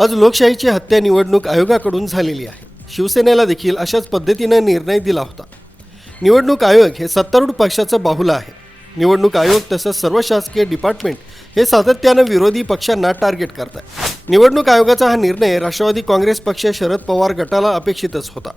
आज लोकशाहीची हत्या निवडणूक आयोगाकडून झालेली आहे. शिवसेनेला देखील अशाच पद्धतीनं निर्णय दिला होता. निवडणूक आयोग हे सत्तारूढ पक्षाचं बाहुलं आहे. निवडणूक आयोग तसंच सर्व शासकीय डिपार्टमेंट हे सातत्यानं विरोधी पक्षांना टार्गेट करत आहे निवडणूक आयोगाचा हा निर्णय राष्ट्रवादी काँग्रेस पक्ष शरद पवार गटाला अपेक्षितच होता.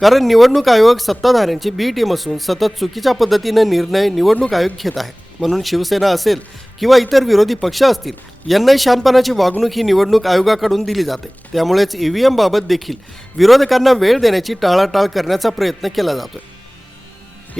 कारण निवडणूक आयोग सत्ताधाऱ्यांची बी टीम असून सतत चुकीच्या पद्धतीनं निर्णय निवडणूक आयोग घेत आहे. म्हणून शिवसेना असेल किंवा इतर विरोधी पक्ष असतील यांनाही शानपणाची वागणूक ही निवडणूक आयोगाकडून दिली जाते. त्यामुळेच ईव्हीएम बाबत देखील विरोधकांना वेळ देण्याची टाळाटाळ करण्याचा प्रयत्न केला जातोय.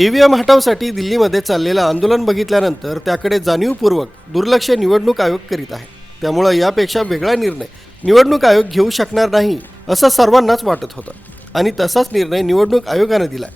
ईव्हीएम हटावसाठी दिल्लीमध्ये चाललेलं आंदोलन बघितल्यानंतर त्याकडे जाणीवपूर्वक दुर्लक्ष निवडणूक आयोग करीत आहे. त्यामुळं यापेक्षा वेगळा निर्णय निवडणूक आयोग घेऊ शकणार नाही असं सर्वांनाच वाटत होतं. आणि तसाच निर्णय निवडणूक आयोगानं दिलाय.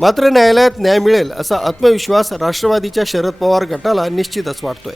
मात्र न्यायालयात न्याय मिळेल असा आत्मविश्वास राष्ट्रवादीच्या शरद पवार गटाला निश्चितच वाटतोय.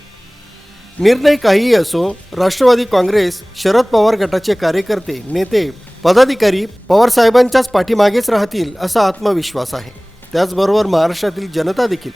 निर्णय काहीही असो राष्ट्रवादी काँग्रेस शरद पवार गटाचे कार्यकर्ते नेते पदाधिकारी पवार साहेबांच्याच पाठीमागेच राहतील असा आत्मविश्वास आहे. त्याचबरोबर महाराष्ट्रातील जनता देखील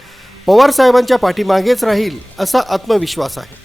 पवार साहेबांच्या पाठीमागेच राहील असा आत्मविश्वास आहे.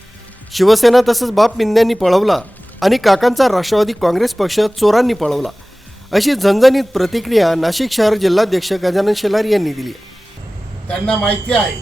शिवसेना तसंच बाप मिंद्यांनी पळवला आणि काकांचा राष्ट्रवादी काँग्रेस पक्ष चोरांनी पळवला. अशी झणझणीत प्रतिक्रिया नाशिक शहर जिल्हाध्यक्ष गजानन शेलार यांनी दिली. त्यांना माहिती आहे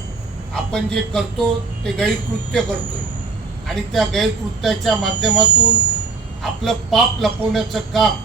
आपण जे करतो ते गैरकृत्य करतोय. आणि त्या गैरकृत्याच्या माध्यमातून आपलं पाप लपवण्याचं काम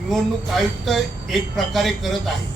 निवडणूक आयुक्त एक प्रकारे करत आहे.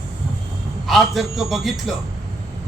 आज जर का बघितलं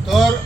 तर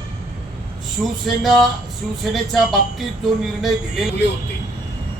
शिवसेना शिवसेनेच्या बाबतीत जो निर्णय दिले होते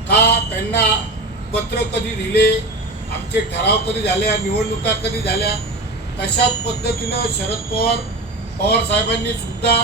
का त्यांना पत्र कधी दिले आमचे ठराव कधी झाल्या निवडणुका कधी झाल्या तशाच पद्धतीनं शरद पवार पवार साहेबांनी सुद्धा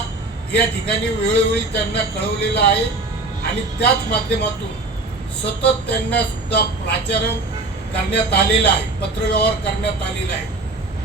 या ठिकाणी वेळोवेळी त्यांना कळवलेलं आहे आणि त्याच माध्यमातून सतत त्यांना सुद्धा प्राचारण करण्यात आलेलं आहे पत्रव्यवहार करण्यात आलेला आहे.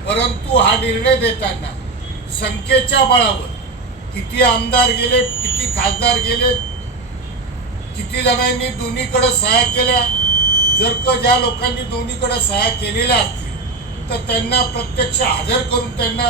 परंतु हा निर्णय देताना संख्येच्या बळावर किती आमदार गेले किती खासदार गेले किती जणांनी दोन्हीकडे सहाय्य केल्या जर का ज्या लोकांनी दोन्हीकडे सहाय्य केलेल्या असतील तर त्यांना प्रत्यक्ष हजर करून त्यांना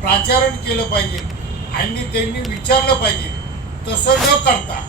प्राचारण केलं पाहिजे आणि त्यांनी विचारलं पाहिजे. तसं न करता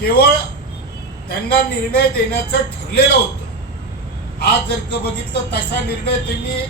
केवळ त्यांना निर्णय देण्याचं ठरलेलं होतं. आज जर का बघितलं तसा निर्णय त्यांनी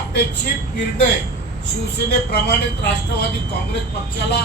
अपेक्षित निर्णय शिवसेनेप्रमाणेच राष्ट्रवादी काँग्रेस पक्षाला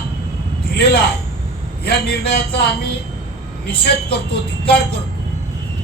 दिलेला आहे. या निर्णयाचा आम्ही निषेध करतो धिक्कार करतो.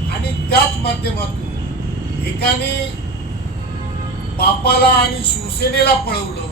आणि त्याच माध्यमातून एकाने बापाला आणि शिवसेनेला पळवलं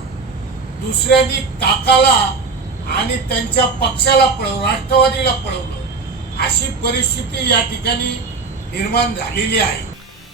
दुसऱ्यांनी काकाला आणि त्यांच्या पक्षाला पळवलं राष्ट्रवादीला पळवलं अशी परिस्थिती या ठिकाणी निर्माण झालेली आहे.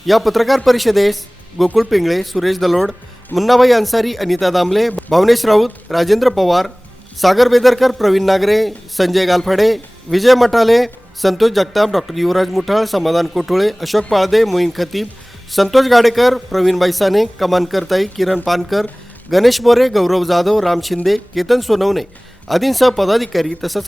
या पत्रकार परिषदेस गोकुळ पिंगळे सुरेश दलोड मुन्नाबाई अन्सारी अनिता दामले भावनेश राऊत राजेंद्र पवार सागर बेदरकर प्रवीण नागरे संजय गालफाडे विजय मटाले संतोष जगताप डॉक्टर युवराज मुठाळ समाधान कोठुळे अशोक पाळदे मोईन खतीब संतोष गाडेकर प्रवीण बाईसाने कमानकर ताई किरण पानकर गणेश मोरे गौरव जाधव राम शिंदे केतन सोनवणे आदींसह पदाधिकारी तसंच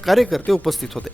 कार्यकर्ते उपस्थित होते.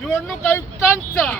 निवडणूक आयुक्तांचा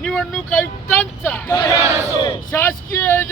निवडणूक आयुक्तांचा शासकीय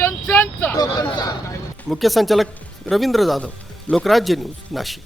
मुख्य संचालक रवींद्र जाधव लोकराज्य न्यूज नाशिक.